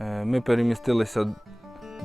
Е, Ми перемістилися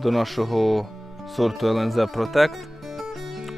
до нашого сорту LNZ Protect.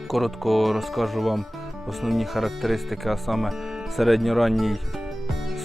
Коротко розкажу вам основні характеристики, а саме середньоранній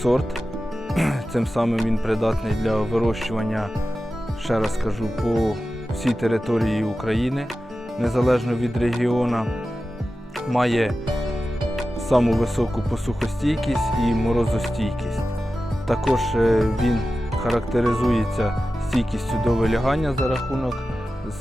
сорт. Цим самим він придатний для вирощування, ще раз скажу, по всій території України, незалежно від регіону. Має саму високу посухостійкість і морозостійкість. Також е, він характеризується стійкістю до вилягання за рахунок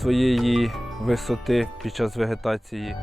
своєї висоти під час вегетації.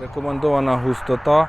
Рекомендована густота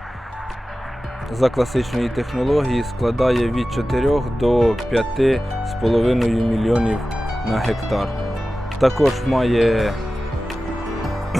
за класичної технології складає від 4 до 5,5 мільйонів на гектар. Також має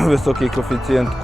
високий коефіцієнт